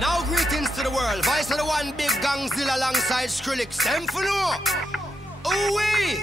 Now greetings to the world. Vice of the one big gangzilla alongside Skrillex. Them for no. Ooh wee.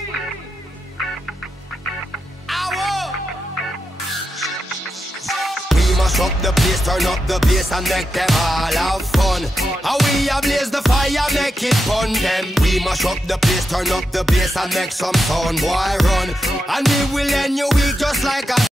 We must up the place, turn up the bass and make them all have fun. How we blaze the fire, make it fun them. We mash up the place, turn up the bass and make some sound, boy run. And we will end your week just like a